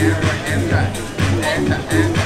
Are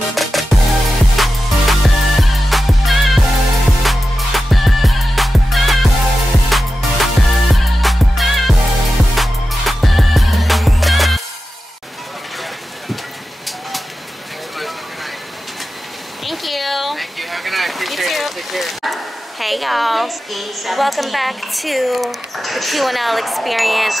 Y'all, welcome back to the QNL Experience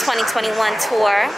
2021 tour.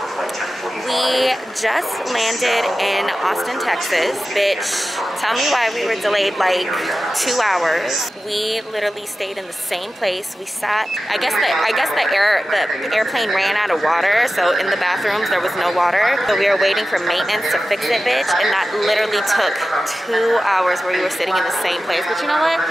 We just landed in Austin, Texas. Bitch, tell me why we were delayed like two hours. We literally stayed in the same place. We sat, I guess the I guess the air the airplane ran out of water, so in the bathrooms there was no water. So we were waiting for maintenance to fix it, bitch, and that literally took two hours where we were sitting in the same place. But you know what?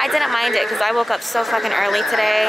I didn't mind it because I woke up so fucking early today.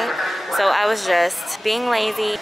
So I was just being lazy,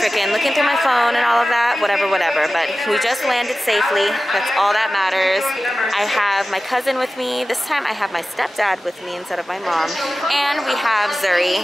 freaking looking through my phone and all of that, whatever, whatever. But we just landed safely. That's all that matters. I have my cousin with me. This time I have my stepdad with me instead of my mom. And we have Zuri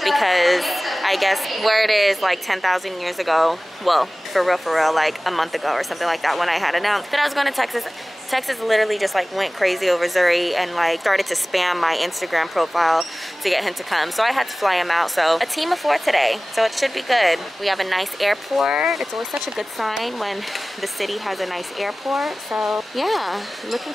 because I guess where it is like 10,000 years ago, well, for real, for real, like a month ago or something like that when I had announced that I was going to Texas. Texas literally just like went crazy over Zuri and like started to spam my Instagram profile to get him to come. So I had to fly him out. So a team of four today. So it should be good. We have a nice airport. It's always such a good sign when the city has a nice airport. So yeah, looking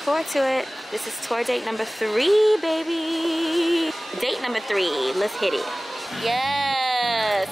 forward to it. This is tour date number three, baby. Date number three. Let's hit it.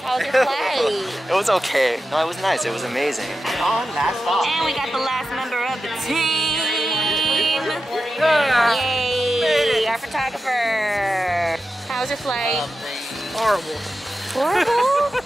Yes. How's your flight? It was okay. No, it was nice. It was amazing. On last fall. And we got the last member of the team. Yay! Our photographer. How's your flight? Um, horrible. Horrible?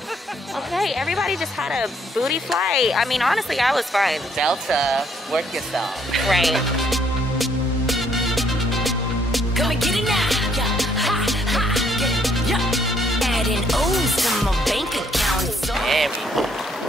okay, everybody just had a booty flight. I mean, honestly, I was fine. Delta, work yourself. Right. Damn.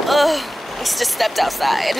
Ugh, we just stepped outside.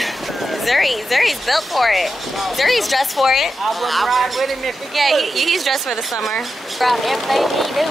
Zuri, Zuri's built for it. Zuri's dressed for it. I wouldn't ride with him if he Yeah, he, he's dressed for the summer. drop everything he do.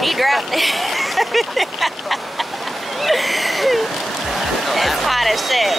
He dropped it. it's hot as shit.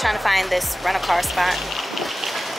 Trying to find this rental car spot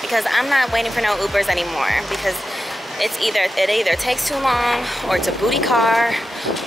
because I'm not waiting for no Ubers anymore because it's either it either takes too long or it's a booty car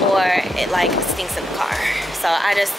or it like stinks in the car. So I just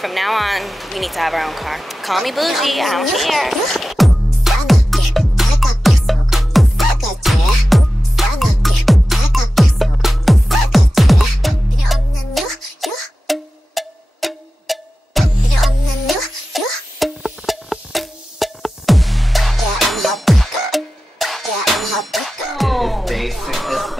from now on we need to have our own car. Call me bougie, I don't care.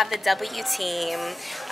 Have the W team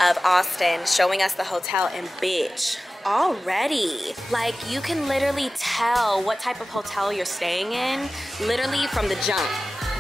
of Austin showing us the hotel and bitch. Already, like you can literally tell what type of hotel you're staying in, literally from the jump.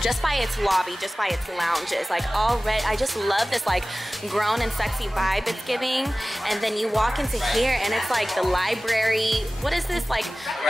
Just by its lobby, just by its lounges. Like already, I just love this like grown and sexy vibe it's giving. And then you walk into here and it's like the library. What is this? Like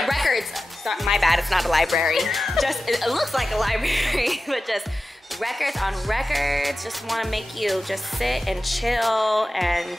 records. My bad, it's not a library. Just, it looks like a library, but just records on records. Just want to make you just sit and chill and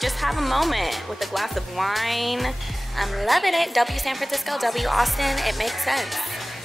just have a moment with a glass of wine. I'm loving it. W San Francisco, W Austin. It makes sense.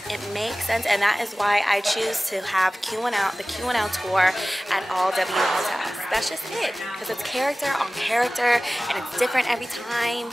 It makes sense, and that is why I choose to have QNL, the QNL tour at all W hotels. That's just it, because it's character on character, and it's different every time.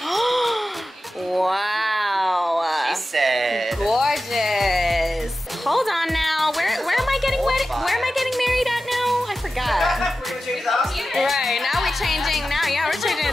wow.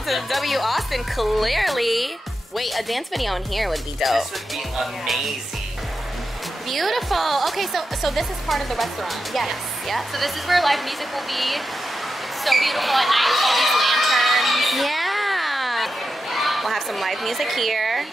Yeah, we're changing it to W Austin. Clearly. Wait, a dance video in here would be dope. This would be amazing. Beautiful. Okay, so so this is part of the restaurant. Yes. Yeah. So this is where live music will be. It's so beautiful at night with all these lanterns. Yeah. We'll have some live music here.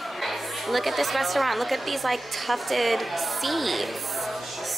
Look at this restaurant. Look at these like tufted seats.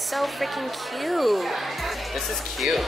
So freaking cute. This is cute.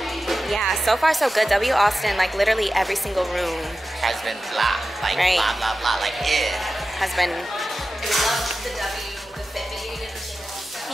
Yeah, so far so good. W Austin, like literally every single room Has been blah. Like Right. blah blah blah. Like it. has been I love the W, the fit me.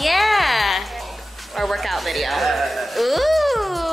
Yeah. Or workout video. Ooh.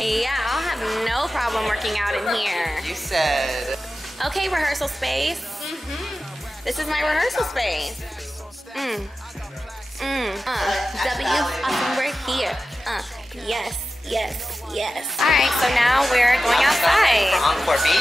Yeah, I'll have no problem working out in here. You said Okay, rehearsal space. Mm-hmm. This is my rehearsal space. Mm. Mm. Uh, W Austin, we're here. Uh, yes, yes, yes. All right, so now we're going outside. Encore Beach.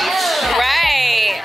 Right.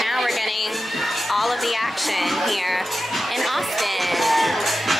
Now we're getting all of the action here in Austin.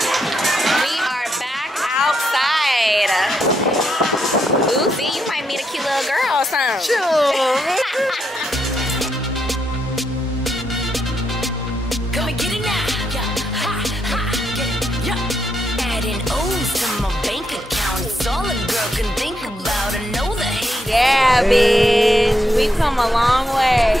Know the hate. Yeah, bitch. We come a long way.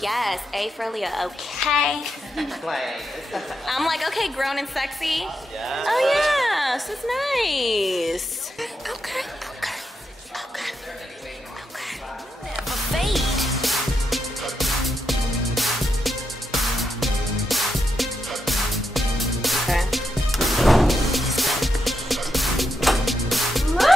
Yes, A for Leah, okay? I'm like, okay, grown and sexy. yeah. Oh yeah,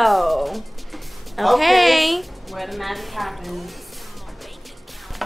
Prosecco. Okay. Where the magic happens.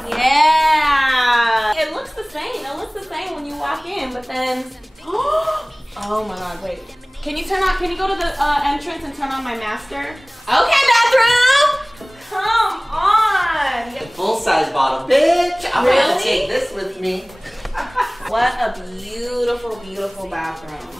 Yeah. It looks the same. It looks the same when you walk in, but then. Oh my god, wait. Can you turn on, can you go to the uh, entrance and turn on my master? Okay, bathroom! Come on! Full size bottle, bitch. I'm Really? gonna take this with me. What a beautiful, beautiful bathroom.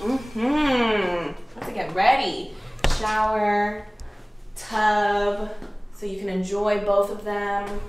Mm-hmm. Let's get ready. Shower, tub, so you can enjoy both of them.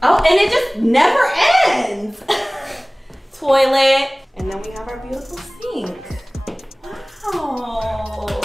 Oh, and it just never ends. Toilet, and then we have our beautiful sink. Wow.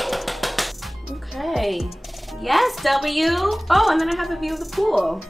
Okay. Yes, W. Oh, and then I have a view of the pool.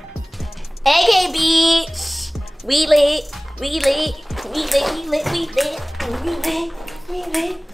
AK Beach. We lit. We lit. We lit. We lit. We lit. We lit. We lit.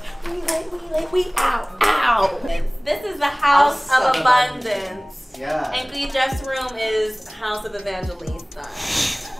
We lit. We lit. We out. Ow. This is the house, House of of abundance. Yeah. And Glee Jeff's room is House of Evangelista.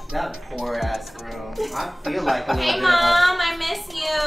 That poor ass room. I feel like a little Hey bit mom, I miss you.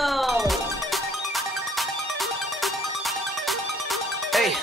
Hey,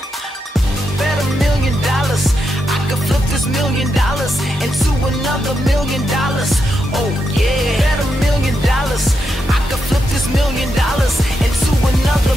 bet a million dollars. I could flip this million dollars into another million dollars. Oh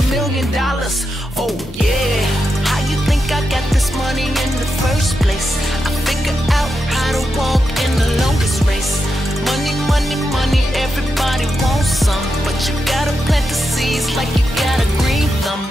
million dollars. Oh yeah, how you think I got this money in the first place? I figured out how to walk in the longest race. Money, money, money, everybody wants some, but you gotta plant the seeds like you got a green thumb.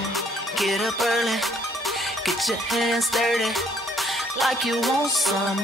Get up early, get your hands dirty, like you want some.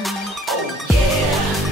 Oh yeah.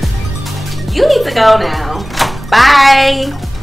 You need to go now. Bye.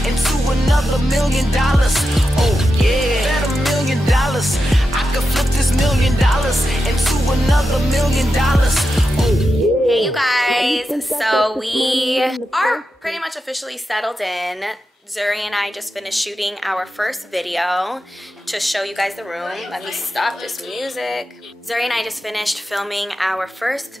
Another million dollars. Oh yeah, bet a million dollars. I could flip this million dollars into another million dollars. Oh yeah. Hey, you guys. So we are pretty much officially settled in. Zuri and I just finished shooting our first video to show you guys the room. Let me stop this music. Zuri and I just finished filming our first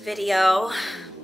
video,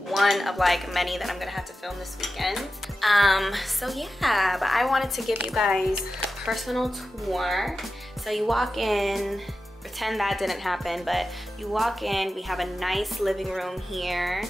one of like many that I'm gonna have to film this weekend. Um, so yeah, but I wanted to give you guys personal tour. So you walk in, pretend that didn't happen, but you walk in, we have a nice living room here.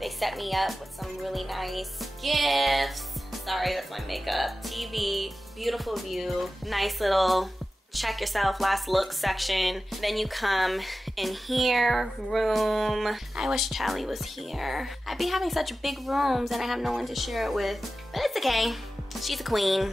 They set me up with some really nice gifts. Sorry, that's my makeup. TV, beautiful view, nice little check yourself last look section. Then you come in here, room. I wish Charlie was here. I'd be having such big rooms and I have no one to share it with, but it's okay. She's a queen.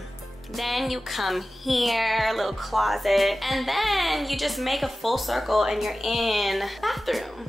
Then you come here, little closet, and then you just make a full circle and you're in bathroom,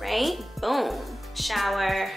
right? Boom. Shower,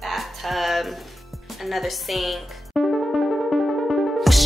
bathtub, another sink.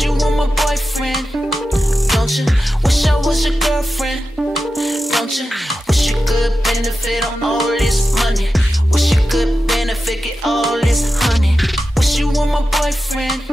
You were my boyfriend, don't you? Wish I was your girlfriend, don't you? Wish you could benefit on all this money. Wish you could benefit, get all this honey. Wish you were my boyfriend,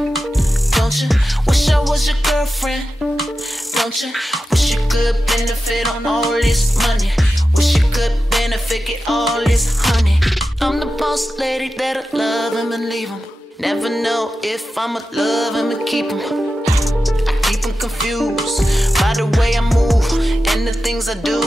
don't you? Wish I was your girlfriend, don't you? Wish you could benefit on all this money. Wish you could benefit, get all this honey. I'm the boss lady that'll love him and leave him. Never know if I'ma love him and keep him. I keep him confused by the way I move and the things I do.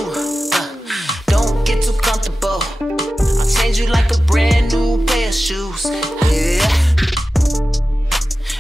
Uh, don't get too comfortable. I'll change you like a brand new pair of shoes. Yeah.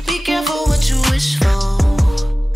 Be careful what you wish for.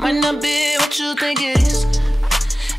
Might not be what you think it is.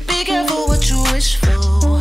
Be careful what you wish for.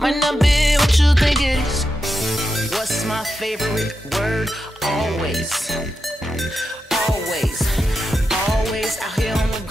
Might not be what you think it is. What's my favorite word? Always. Always. Always out here on the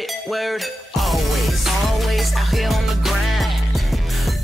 favorite word? Always, always out here on the grind.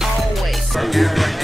Always. Are you gonna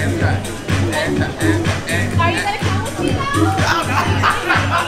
come with me now?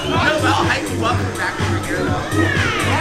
No, no, I welcome back over here though.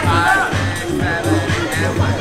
Five, six, seven, and one.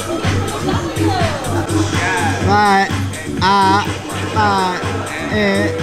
But, uh, uh, eh, uh, eh,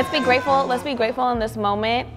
let's be grateful let's be grateful in this moment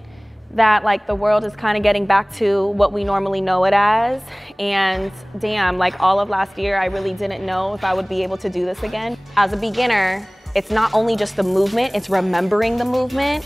that like the world is kind of getting back to what we normally know it as. And damn like all of last year i really didn't know if i would be able to do this again. As a beginner it's not only just the movement it's remembering the movement.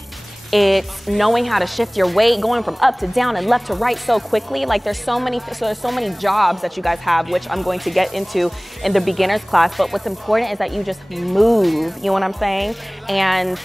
It's knowing how to shift your weight going from up to down and left to right so quickly. Like there's so many so there's so many jobs that you guys have which i'm going to get into in the beginners class. But what's important is that you just move you know what i'm saying? And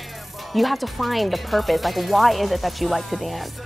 you have to find the purpose. Like, why is it that you like to dance?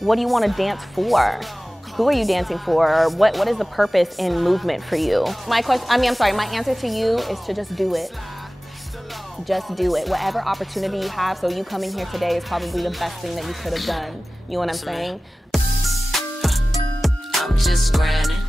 What do you want to dance for? Who are you dancing for? What, what is the purpose in movement for you? My question, I mean, I'm sorry, my answer to you is to just do it. Just do it. Whatever opportunity you have, so you coming here today is probably the best thing that you could have done. You know what I'm saying? I'm just grinding.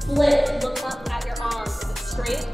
Flip, flip. Look up at your arms. Is it straight?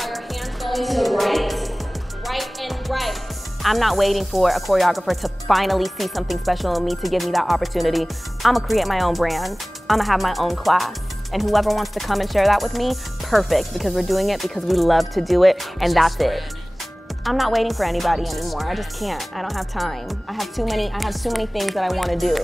Are your hands going to the right? Right and right. I'm not waiting for a choreographer to finally see something special in me to give me that opportunity. I'm gonna create my own brand. I'm gonna have my own class. And whoever wants to come and share that with me, perfect, because we're doing it because we love to do it, and that's it. I'm not waiting for anybody anymore. I just can't. I don't have time. I have too many, I have too many things that I wanna do.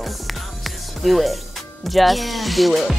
Do it. Just do it.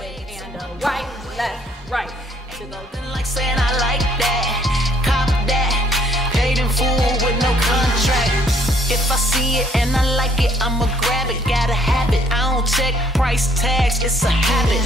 A right, left, right. To like saying I like that. Cop that. Paid in full with no contract. If I see it and I like it, I'ma grab it. Gotta have it. I don't check price tags, it's a habit.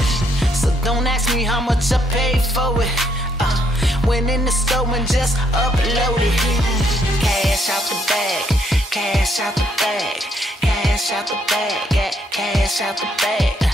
So don't ask me how much I paid for it. Uh, went in the store and just upload it. Cash out the bag, cash out the bag, cash out the bag, cash out the bag, uh,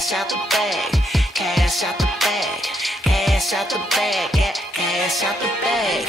cash out the bag, cash out the bag, cash out the bag, yeah, cash out the bag.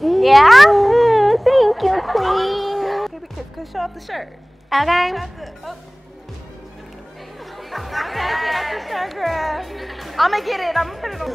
Yeah? Mm, thank you, Queen. Okay, because, because show off the shirt. Okay. I'm gonna get it. I'm gonna put it on.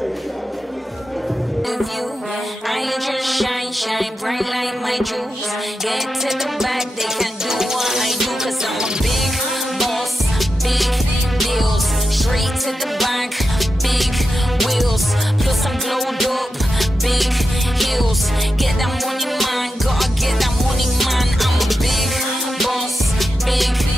you. I ain't just shine, shine bright like my jewels. Get to the back, they can